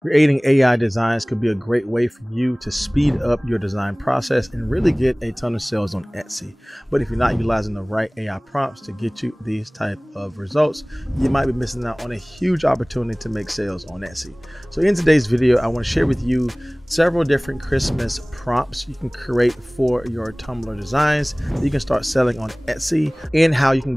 Creating AI designs could be a great way for you to speed up your design process and really get a ton of sales on Etsy. But if you're not utilizing the right AI prompts to get you these type of results, you might be missing out on a huge opportunity to make sales on Etsy. So in today's video, I want to share with you several different Christmas prompts you can create for your tumbler designs that you can start selling on Etsy and how you can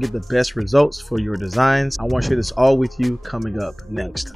get the best results for your designs. I want to share this all with you coming up next.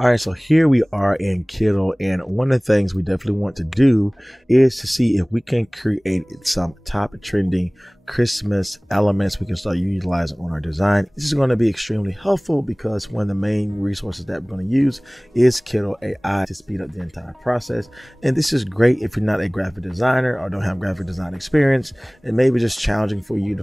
All right, so here we are in Kittl, and one of the things we definitely want to do is to see if we can create some top trending Christmas elements we can start utilizing on our design. This is going to be extremely helpful because one of the main resources that we're going to use is Kittl AI to speed up the entire process. And this is great if you're not a graphic designer or don't have graphic design experience and maybe just challenging for you to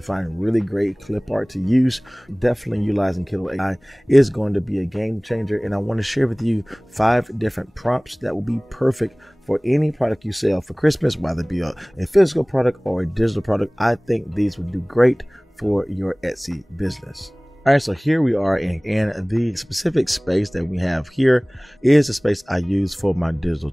find really great clip art to use. Definitely utilizing Kittl AI is going to be a game changer. And I want to share with you five different prompts that will be perfect for any product you sell for Christmas, whether it be a, a physical product or a digital product. I think these would do great for your Etsy business. All right, so here we are in, and the specific space that we have here is the space I use for my digital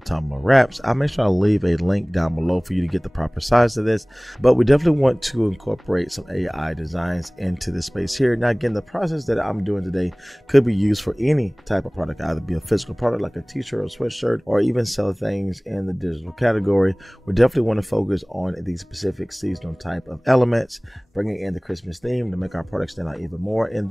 tumbler wraps. I'll make sure I leave a link down below for you to get the proper size of this, but we definitely want to incorporate some AI designs into this space here. Now, again, the process that I'm doing today could be used for any type of product, either be a physical product like a t-shirt or sweatshirt, or even sell things in the digital category. We definitely want to focus on these specific seasonal type of elements, bringing in the Christmas theme to make our products stand out even more. And and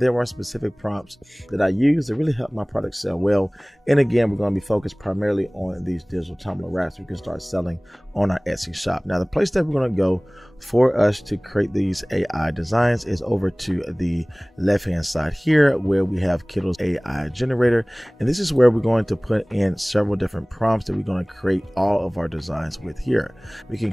there are specific prompts that I use to really help my product sell well. And again, we're going to be focused primarily on these digital tumbler wraps we can start selling on our Etsy shop. Now, the place that we're going to go for us to create these AI designs is over to the left hand side here where we have Kittl's AI generator. And this is where we're going to put in several different prompts that we're going to create all of our designs with here. We can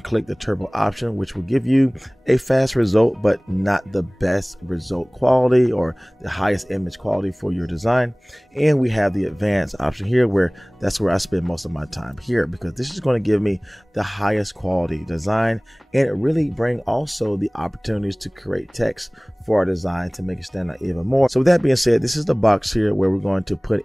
click the turbo option, which will give you a fast result, but not the best result quality or the highest image quality for your design. And we have the advanced option here where that's where I spend most of my time here because this is going to give me the highest quality design and it really bring also the opportunities to create text for our design to make it stand out even more. So with that being said, this is the box here where we're going to put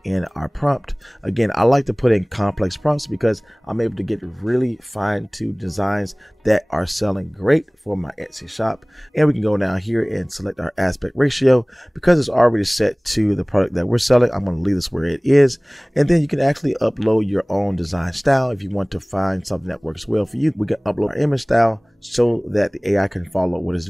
in our prompt. Again, I like to put in complex prompts because I'm able to get really fine tuned designs that are selling great for my Etsy shop. And we can go down here and select our aspect ratio because it's already set to the product that we're selling. I'm going to leave this where it is. And then you can actually upload your own design style. If you want to find something that works well for you, we can upload our image style so that the AI can follow what is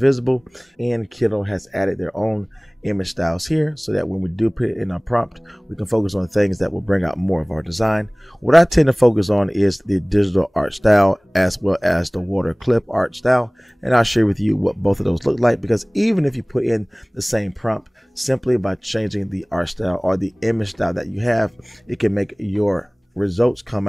visible. And Kittl has added their own image styles here so that when we do put it in our prompt, we can focus on things that will bring out more of our design. What I tend to focus on is the digital art style as well as the water clip art style. And I'll share with you what both of those look like because even if you put in the same prompt, simply by changing the art style or the image style that you have, it can make your results come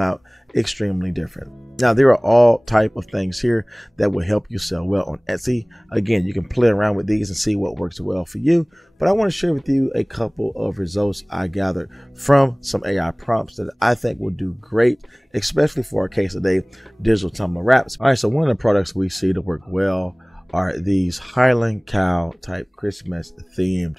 out extremely different. Now there are all type of things here that will help you sell well on Etsy. Again, you can play around with these and see what works well for you. But I want to share with you a couple of results I gathered from some AI prompts that I think will do great, especially for our case today, digital tumbler wraps. All right, so one of the products we see to work well are these Highland Cow type Christmas themed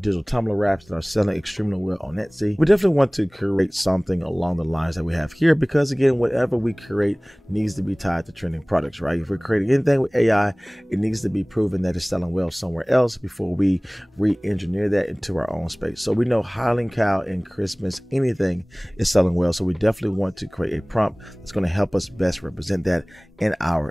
digital tumbler wraps that are selling extremely well on Etsy. We definitely want to create something along the lines that we have here because again, whatever we create needs to be tied to trending products, right? If we're creating anything with AI, it needs to be proven that it's selling well somewhere else before we re-engineer that into our own space. So we know Highland Cow and Christmas, anything is selling well. So we definitely want to create a prompt that's going to help us best represent that in our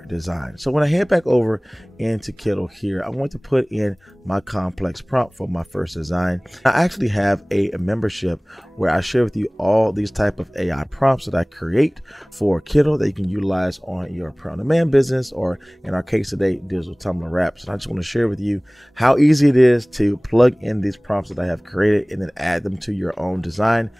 design. So when I head back over into Kittl here, I want to put in my complex prompt for my first design. I actually have a, membership where I share with you all these type of AI prompts that I create for Kittl that you can utilize on your print-on-demand business or in our case today, digital tumbler wraps. And I just want to share with you how easy it is to plug in these prompts that I have created and then add them to your own design,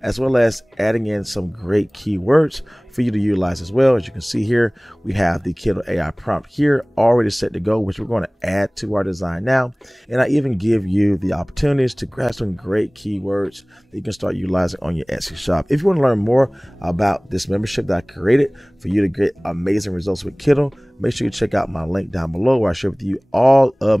as well as adding in some great keywords for you to utilize as well. As you can see here, we have the Kittl AI prompt here already set to go, which we're going to add to our design now. And I even give you the opportunities to grab some great keywords that you can start utilizing on your Etsy shop. If you want to learn more about this membership that I created for you to get amazing results with Kittl, make sure you check out my link down below where I share with you all of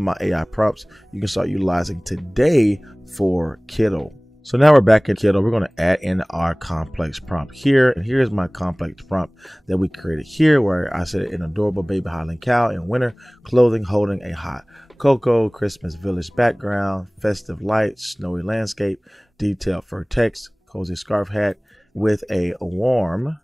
my AI prompts you can start utilizing today for Kittl. So now we're back in Kittl. We're going to add in our complex prompt here. And here's my complex prompt that we created here where I said an adorable baby Highland cow in winter clothing holding a hot cocoa, Christmas village background, festive lights, snowy landscape, detailed fur text, cozy scarf hat with a warm,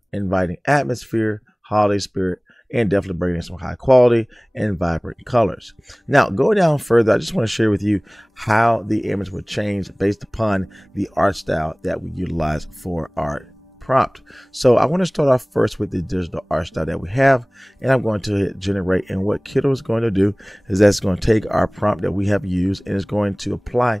inviting atmosphere, holiday spirit, and definitely bringing some high quality and vibrant colors. Now, going down further, I just want to share with you how the image would change based upon the art style that we utilize for our prompt. So I want to start off first with the digital art style that we have, and I'm going to hit generate. And what Kittl is going to do is that's going to take our prompt that we have used and is going to apply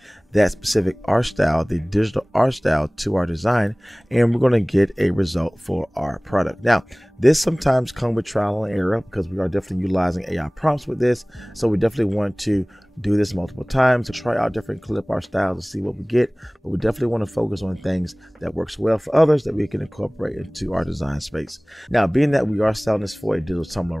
that specific art style, the digital art style to our design, and we're going to get a result for our product. Now, this sometimes come with trial and error because we are definitely utilizing AI prompts with this. So we definitely want to do this multiple times to try out different clip art styles and see what we get. But we definitely want to focus on things that works well for others that we can incorporate into our design space. Now, being that we are selling this for a digital tumbler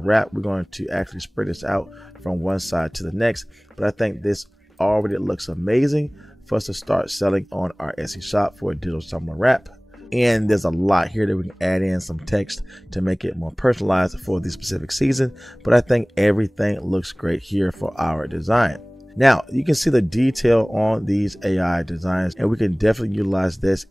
wrap, we're going to actually spread this out from one side to the next. But I think this already looks amazing for us to start selling on our Etsy shop for a digital tumbler wrap. And there's a lot here that we can add in some text to make it more personalized for the specific season. But I think everything looks great here for our design. Now, you can see the detail on these AI designs, and we can definitely utilize this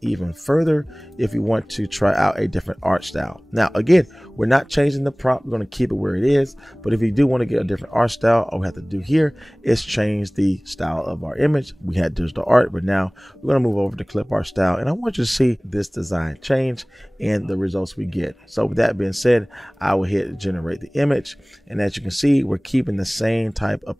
even further if you want to try out a different art style. Now, again, we're not changing the prompt. We're going to keep it where it is. But if you do want to get a different art style, all we have to do here is change the style of our image. We had digital art, but now we're going to move over to clip art style. And I want you to see this design change and the results we get. So with that being said, I will hit generate the image. And as you can see, we're keeping the same type of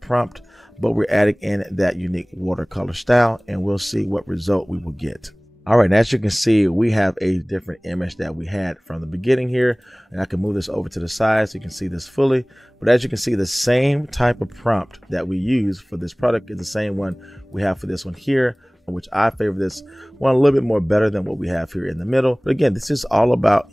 prompt but we're adding in that unique watercolor style and we'll see what result we will get. All right, as you can see, we have a different image that we had from the beginning here. And I can move this over to the side so you can see this fully. But as you can see, the same type of prompt that we use for this product is the same one we have for this one here which I favor this one a little bit more better than what we have here in the middle. But again, this is all about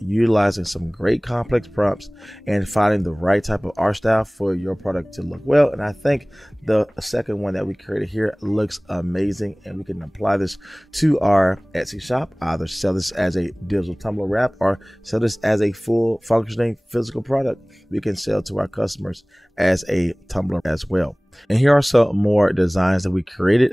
utilizing some great complex prompts and finding the right type of art style for your product to look well. And I think the second one that we created here looks amazing and we can apply this to our Etsy shop, either sell this as a digital tumbler wrap or sell this as a full functioning physical product we can sell to our customers as a tumbler as well. And here are some more designs that we created.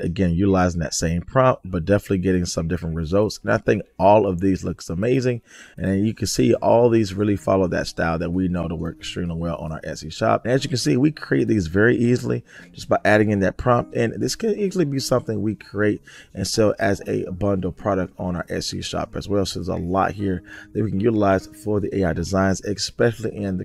Again, utilizing that same prompt, but definitely getting some different results. And I think all of these looks amazing. And you can see all these really follow that style that we know to work extremely well on our Etsy shop. And as you can see, we create these very easily just by adding in that prompt. And this can easily be something we create and sell as a bundle product on our Etsy shop as well. So there's a lot here that we can utilize for the AI designs, especially in the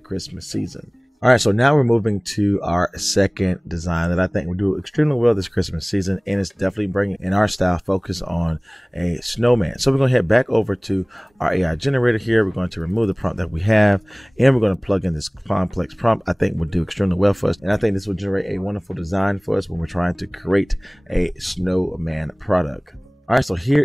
Christmas season. All right, so now we're moving to our second design that I think will do extremely well this Christmas season, and it's definitely bringing in our style focus on a snowman. So we're going to head back over to our AI generator here. We're going to remove the prompt that we have, and we're going to plug in this complex prompt. I think will do extremely well for us, and I think this will generate a wonderful design for us when we're trying to create a snowman product. All right, so here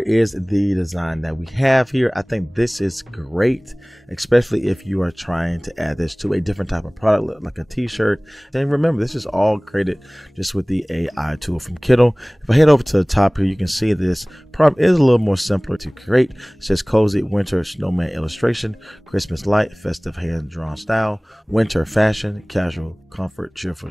is the design that we have here. I think this is great, especially if you are trying to add this to a different type of product, like a t-shirt. And remember, this is all created just with the AI tool from Kittl. If I head over to the top here, you can see this prompt is a little more simpler to create. It says cozy winter snowman illustration, Christmas light, festive hand-drawn style, winter fashion, casual comfort, cheerful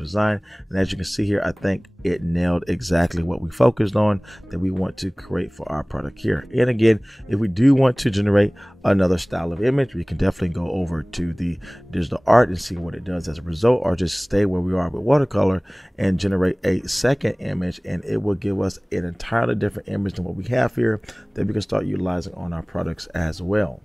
design. And as you can see here, I think it nailed exactly what we focused on that we want to create for our product here. And again, if we do want to generate another style of image, we can definitely go over to the digital art and see what it does as a result, or just stay where we are with watercolor and generate a second image, and it will give us an entirely different image than what we have here that we can start utilizing on our products as well.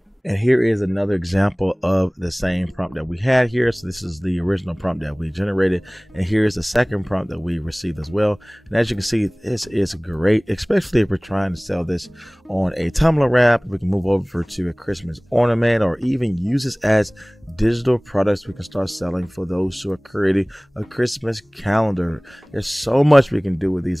And here is another example of the same prompt that we had here. So this is the original prompt that we generated. And here's the second prompt that we received as well. And as you can see, this is great, especially if we're trying to sell this on a tumbler wrap. We can move over to a Christmas ornament or even use this as digital products we can start selling for those who are creating a Christmas calendar. There's so much we can do with these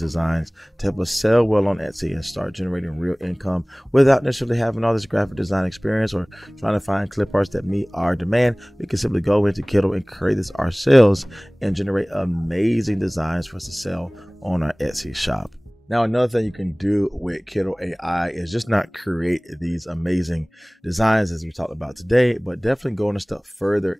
designs to help us sell well on Etsy and start generating real income without necessarily having all this graphic design experience or trying to find clip arts that meet our demand. We can simply go into Kittl and create this ourselves and generate amazing designs for us to sell on our Etsy shop. Now, another thing you can do with Kittl AI is just not create these amazing designs as we talked about today, but definitely going a step further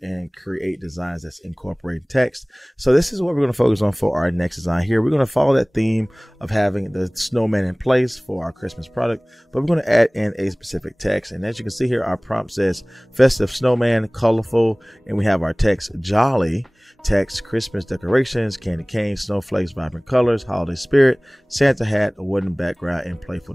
and create designs that's incorporating text. So this is what we're going to focus on for our next design here. We're going to follow that theme of having the snowman in place for our Christmas product, but we're going to add in a specific text. And as you can see here, our prompt says festive snowman, colorful, and we have our text jolly text, Christmas decorations, candy cane, snowflakes, vibrant colors, holiday spirit, Santa hat, a wooden background, and playful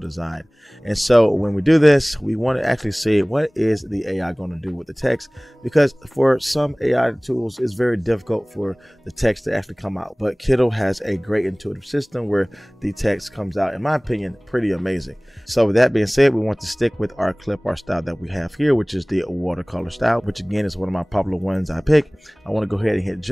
design. And so when we do this, we want to actually see what is the AI going to do with the text because for some AI tools, it's very difficult for the text to actually come out. But Kittl has a great intuitive system where the text comes out, in my opinion, pretty amazing. So with that being said, we want to stick with our clip art style that we have here, which is the watercolor style, which again is one of my popular ones I pick. I want to go ahead and hit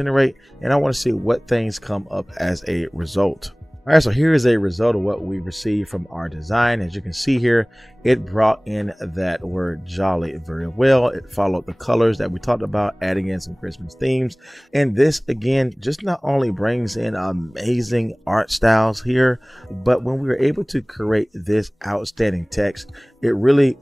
and I want to see what things come up as a result. All right, so here is a result of what we received from our design. As you can see here, it brought in that word jolly very well. It followed the colors that we talked about, adding in some Christmas themes. And this, again, just not only brings in amazing art styles here, but when we were able to create this outstanding text, it really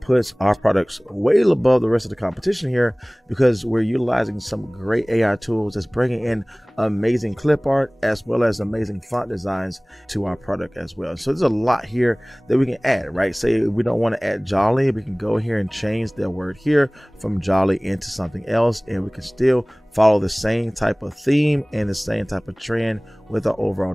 puts our products way above the rest of the competition here because we're utilizing some great AI tools that's bringing in amazing clip art as well as amazing font designs to our product as well. So there's a lot here that we can add, right? Say we don't want to add jolly, we can go here and change the word here from jolly into something else and we can still follow the same type of theme and the same type of trend with our overall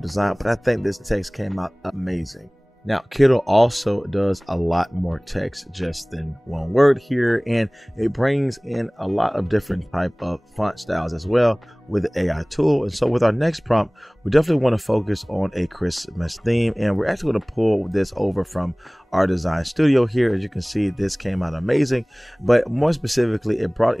design. But I think this text came out amazing. Now, Kittl also does a lot more text just than one word here, and it brings in a lot of different type of font styles as well with the AI tool. And so with our next prompt, we definitely want to focus on a Christmas theme, and we're actually going to pull this over from our design studio here. As you can see, this came out amazing, but more specifically, it brought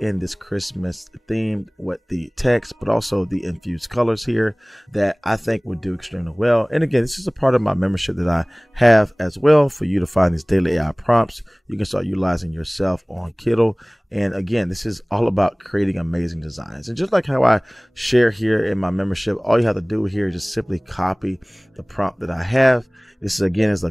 in this Christmas theme with the text, but also the infused colors here that I think would do extremely well. And again, this is a part of my membership that I have as well for you to find these daily AI prompts. You can start utilizing yourself on Kittl. And again, this is all about creating amazing designs. And just like how I share here in my membership, all you have to do here is just simply copy the prompt that I have this is again is a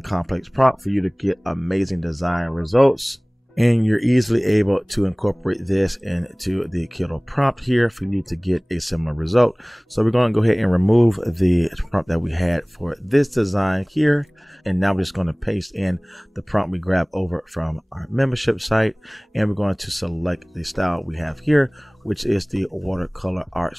complex prompt for you to get amazing design results. And you're easily able to incorporate this into the Kittl prompt here if you need to get a similar result. So we're going to go ahead and remove the prompt that we had for this design here. And now we're just going to paste in the prompt we grabbed over from our membership site. And we're going to select the style we have here, which is the watercolor art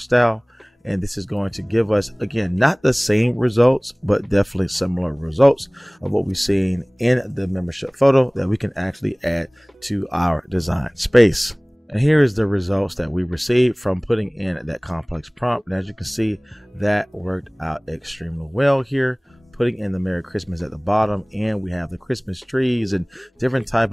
style and this is going to give us again not the same results but definitely similar results of what we've seen in the membership photo that we can actually add to our design space. And here is the results that we received from putting in that complex prompt. And as you can see that worked out extremely well here putting in the Merry Christmas at the bottom and we have the Christmas trees and different type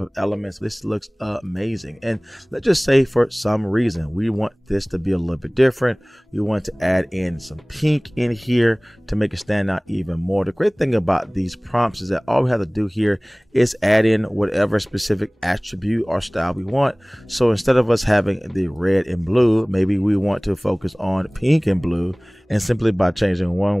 of elements. This looks amazing. And let's just say for some reason, we want this to be a little bit different. We want to add in some pink in here to make it stand out even more. The great thing about these prompts is that all we have to do here is add in whatever specific attribute or style we want. So instead of us having the red and blue, maybe we want to focus on pink and blue and simply by changing one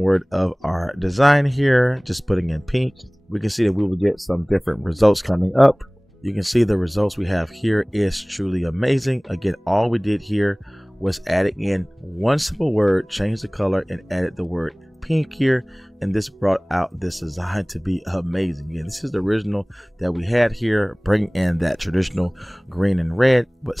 word of our design here, just putting in pink, we can see that we will get some different results coming up. You can see the results we have here is truly amazing. Again, all we did here was adding in one simple word, change the color and added the word pink here. and this brought out this design to be amazing. Again, this is the original that we had here, bringing in that traditional green and red, but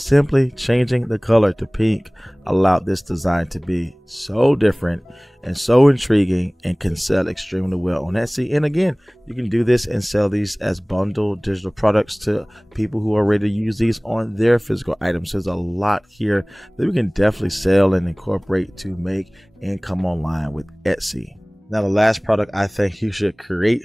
simply changing the color to pink allowed this design to be so different and so intriguing and can sell extremely well on Etsy. And again, you can do this and sell these as bundle digital products to people who are ready to use these on their physical items. There's a lot here that we can definitely sell and incorporate to make income online with Etsy. Now, the last product I think you should create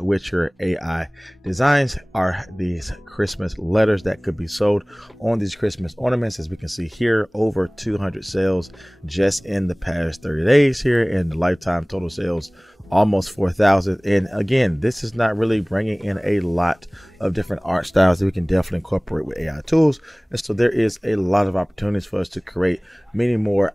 with your AI designs are these Christmas letters that could be sold on these Christmas ornaments. As we can see here, over 200 sales just in the past 30 days here, and the lifetime total sales almost 4,000. And again, this is not really bringing in a lot of different art styles that we can definitely incorporate with AI tools. And so there is a lot of opportunities for us to create many more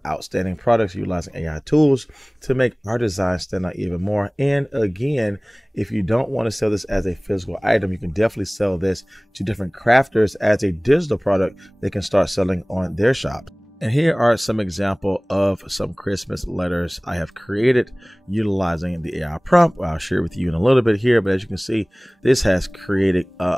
outstanding products utilizing AI tools to make our design stand out even more. And again, if you don't want to sell this as a physical item, you can definitely sell this to different crafters as a digital product they can start selling on their shop. And here are some example of some Christmas letters I have created utilizing the AI prompt. I'll share with you in a little bit here, but as you can see, this has created uh,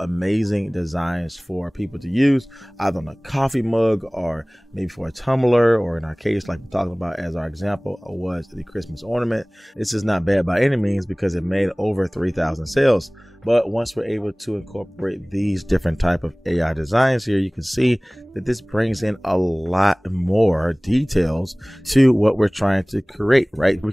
amazing designs for people to use either on a coffee mug or maybe for a tumbler, or in our case, like we're talking about as our example was the Christmas ornament. This is not bad by any means because it made over 3,000 sales. But once we're able to incorporate these different type of AI designs here, you can see that this brings in a lot more details to what we're trying to create, right? We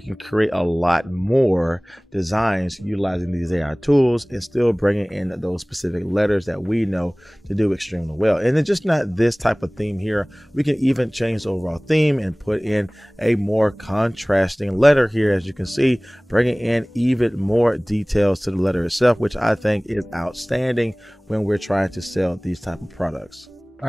can create a lot more designs utilizing these AI tools and still bringing in those specific letters that we know to do extremely well. And it's just not this type of theme here. We can even change the overall theme and put in a more contrasting letter here, as you can see, bringing in even more details to the letter itself, which I think is outstanding when we're trying to sell these type of products. All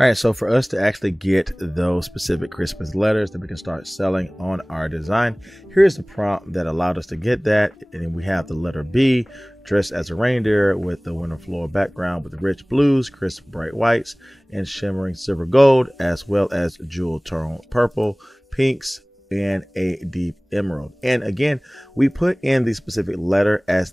right, so for us to actually get those specific Christmas letters that we can start selling on our design, here's the prompt that allowed us to get that. And we have the letter B, dressed as a reindeer with the winter floral background with rich blues, crisp bright whites, and shimmering silver gold, as well as jewel tone purple, pinks, and a deep emerald. And again, we put in the specific letter as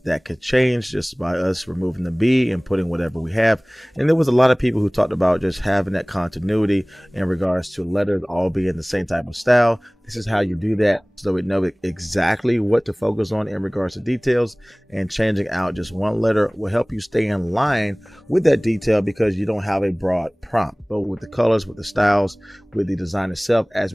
that could change just by us removing the B and putting whatever we have. And there was a lot of people who talked about just having that continuity in regards to letters all being the same type of style. This is how you do that so we know exactly what to focus on in regards to details and changing out just one letter will help you stay in line with that detail because you don't have a broad prompt. But with the colors, with the styles, with the design itself, as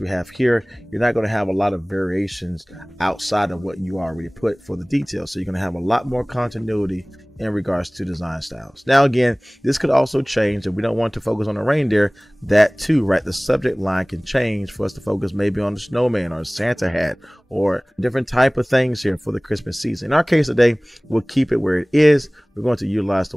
we have here, you're not going to have a lot of variations outside of what you already put for the details. So you're going to have a lot more continuity in regards to design styles. Now, again, this could also change if we don't want to focus on a reindeer. That too, right? The subject line can change for us to focus maybe on the snowman or Santa hat or different type of things here for the Christmas season. In our case today, we'll keep it where it is. We're going to utilize the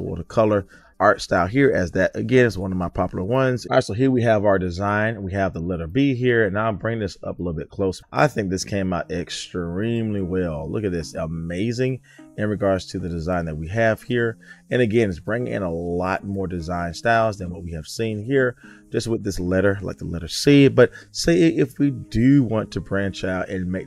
watercolor art style here as that again is one of my popular ones. All right, so here we have our design. We have the letter B here, and I'll bring this up a little bit closer. I think this came out extremely well. Look at this, amazing in regards to the design that we have here. And again, it's bringing in a lot more design styles than what we have seen here, just with this letter, like the letter C. But say if we do want to branch out and make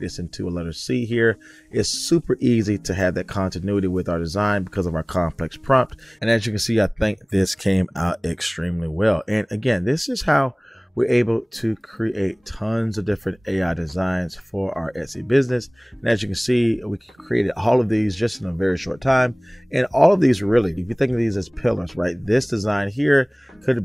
this into a letter C here, it's super easy to have that continuity with our design because of our complex prompt. And as you can see, I think this came out extremely well. And again, this is how we're able to create tons of different AI designs for our Etsy business. And as you can see, we created all of these just in a very short time. And all of these really, if you think of these as pillars, right? This design here could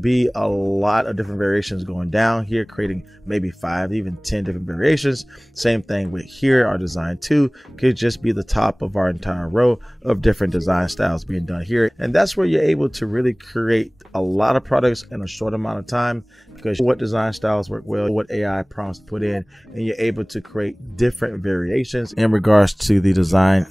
be a lot of different variations going down here, creating maybe five, even 10 different variations. Same thing with here, our design two could just be the top of our entire row of different design styles being done here. And that's where you're able to really create a lot of products in a short amount of time because what design styles work well, what AI prompts to put in, and you're able to create different variations in regards to the design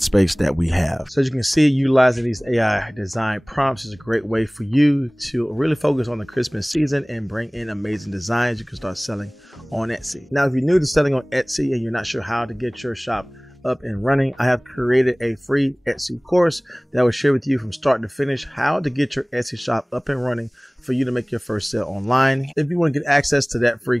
space that we have. So as you can see, utilizing these AI design prompts is a great way for you to really focus on the Christmas season and bring in amazing designs you can start selling on Etsy. Now, if you're new to selling on Etsy and you're not sure how to get your shop up and running, I have created a free Etsy course that will share with you from start to finish how to get your Etsy shop up and running for you to make your first sale online. If you want to get access to that free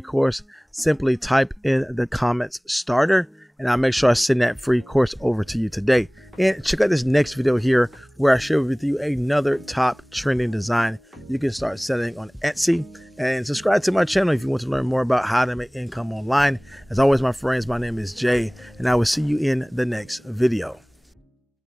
course, simply type in the comments starter and I'll make sure I send that free course over to you today. And check out this next video here where I share with you another top trending design you can start selling on Etsy. And subscribe to my channel if you want to learn more about how to make income online. As always, my friends, my name is Jay, and I will see you in the next video.